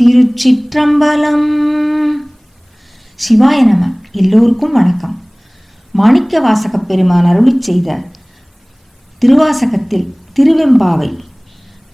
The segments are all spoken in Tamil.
திருச்சிற்றம்பலம். சிவாய நம. எல்லோருக்கும் வணக்கம். மாணிக்க வாசக பெருமான் அருளி செய்த திருவாசகத்தில் திருவெம்பாவை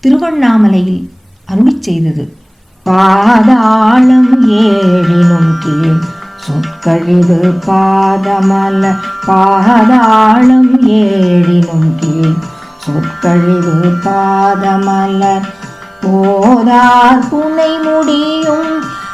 திருவண்ணாமலையில் அருளி செய்தது. பாதாளம் ஏழினும் கீழ் சொற்கழிவு பாதமல பாதாளம் ஏழினும் கீழ் சொற்கழிவு பாதமலர் போதார் புனை முடியும்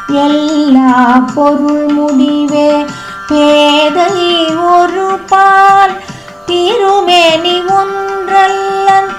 எல்லா பொருள் முடிவே. பேதை ஒரு பால் திருமேனி ஒன்றல்லன்.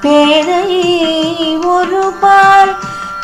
பேதை ஒரு பால்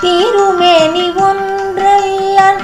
திருமேனி ஒன்றல்லன்.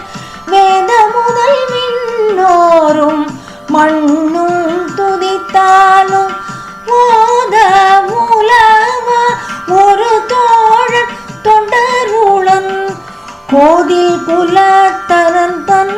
வேத முதல் மின்னோரும் மண்ணு கோதில் குலத்தரன் தன்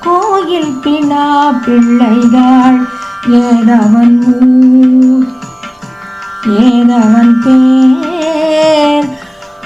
கோயில் பினா பிள்ளைகள். ஏதவன் ஊர் ஏதவன் பேர்.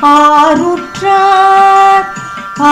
ஆருற்றார்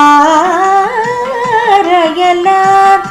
ஆரையலார்.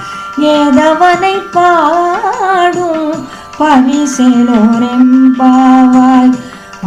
ஏதவனை பாடும் பரிசேலோரெம்பாவாய்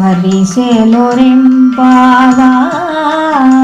பரிசேலோரெம்பாவாய்.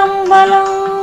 Balam Balam